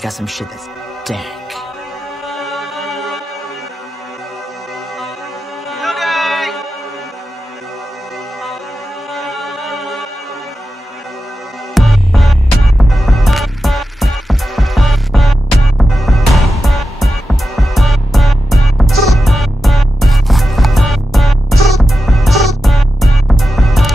I got some shit that's dang